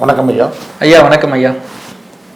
வணக்கம் ஐயா. ஐயா வணக்கம் ஐயா.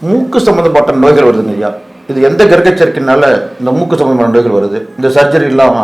மூக்கு சம்பந்தப்பட்ட நோய்கள் வருதுங்க ஐயா. இது எந்த கர்க்கச்சேர்க்கைனால இந்த மூக்கு சம்பந்தமான நோய்கள் வருது? இந்த சர்ஜரி எல்லாம்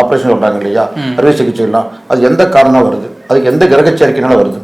ஆப்ரேஷன் பண்ணுறாங்க இல்லையா? அறுவை சிகிச்சை எல்லாம் அது எந்த காரணம் வருது? அதுக்கு எந்த கிரகச்சேர்க்கைனால வருது?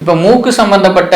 இப்போ மூக்கு சம்பந்தப்பட்ட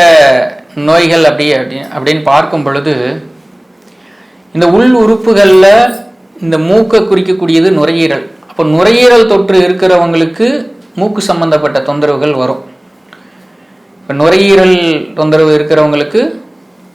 நோய்கள் அப்படி அப்படி அப்படின்னு பார்க்கும் பொழுது இந்த உள் உறுப்புகளில் இந்த மூக்கை குறிக்கக்கூடியது நுரையீரல். அப்போ நுரையீரல் தொற்று இருக்கிறவங்களுக்கு மூக்கு சம்பந்தப்பட்ட தொந்தரவுகள் வரும். இப்போ நுரையீரல் தொந்தரவு இருக்கிறவங்களுக்கு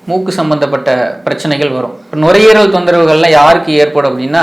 மூக்கு சம்பந்தப்பட்ட பிரச்சனைகள் வரும். இப்போ நுரையீரல் தொந்தரவுகள்லாம் யாருக்கு ஏற்படும் அப்படின்னா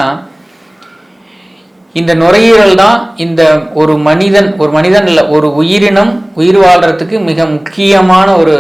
இந்த நுரையீரல் தான் இந்த ஒரு மனிதன் ஒரு மனிதன் இல்லை ஒரு உயிரினம் உயிர் வாழ்கிறதுக்கு மிக முக்கியமான ஒரு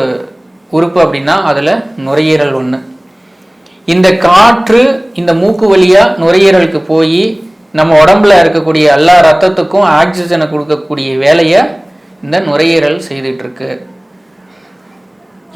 உறுப்பு அப்படின்னா அதில் நுரையீரல் ஒன்று இந்த காற்று இந்த மூக்கு வழியாக நுரையீரலுக்கு போய் நம்ம உடம்புல இருக்கக்கூடிய எல்லா ரத்தத்துக்கும் ஆக்சிஜனை கொடுக்கக்கூடிய வேலையை இந்த நுரையீரல் செய்துட்டு இருக்கு.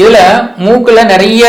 இதில் மூக்கில் நிறைய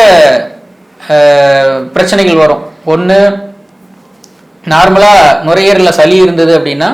பிரச்சனைகள் வரும். ஒன்று நார்மலாக நுரையீரலில் சளி இருந்தது அப்படின்னா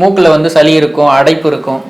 மூக்கில் வந்து சளி இருக்கும் அடைப்பு இருக்கும்.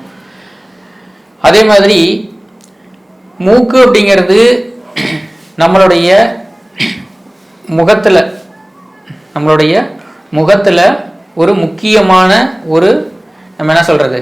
அதே மாதிரி மூக்கு அப்படிங்கிறது நம்மளுடைய முகத்தில் நம்மளுடைய முகத்தில் ஒரு முக்கியமான ஒரு நம்ம என்ன சொல்கிறது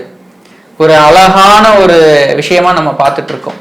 ஒரு அழகான ஒரு விஷயமா நம்ம பார்த்துட்ருக்கோம்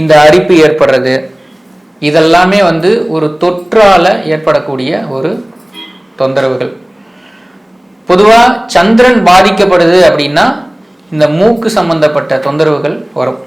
இந்த அரிப்பு ஏற்படுறது இதெல்லாமே வந்து ஒரு தொற்றால் ஏற்படக்கூடிய ஒரு தொந்தரவுகள். பொதுவாக சந்திரன் பாதிக்கப்படுது அப்படின்னா இந்த மூக்கு சம்பந்தப்பட்ட தொந்தரவுகள் வரும்.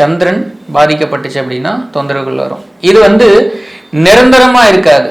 சந்திரன் பாதிக்கப்பட்டுச்சு அப்படின்னா தொந்தரவுகள் வரும். இது வந்து நிரந்தரமாக இருக்காது.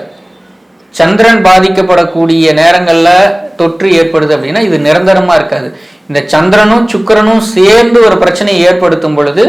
சந்திரன் பாதிக்கப்படக்கூடிய நேரங்களில் தொற்று ஏற்படுது அப்படின்னா இது நிரந்தரமாக இருக்காது. இந்த சந்திரனும் சுக்கிரனும் சேர்ந்து ஒரு பிரச்சனையை ஏற்படுத்தும் பொழுது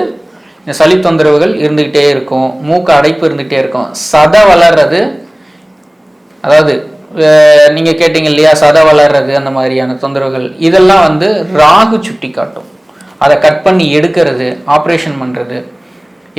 இந்த சளி தொந்தரவுகள் இருந்துக்கிட்டே இருக்கும் மூக்கு அடைப்பு இருந்துகிட்டே இருக்கும். சதை வளர்றது அதாவது நீங்கள் நீங்க கேட்டீங்க இல்லையா சதை வளர்றது அந்த மாதிரியான தொந்தரவுகள் இதெல்லாம் வந்து ராகு சுட்டி காட்டும். அதை கட் பண்ணி எடுக்கிறது ஆப்ரேஷன் பண்ணுறது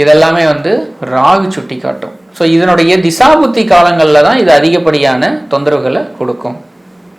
இதெல்லாமே வந்து ராகு சுட்டி காட்டும். ஸோ இதனுடைய திசாபுத்தி காலங்களில் தான் இது அதிகப்படியான தொந்தரவுகளை கொடுக்கும்.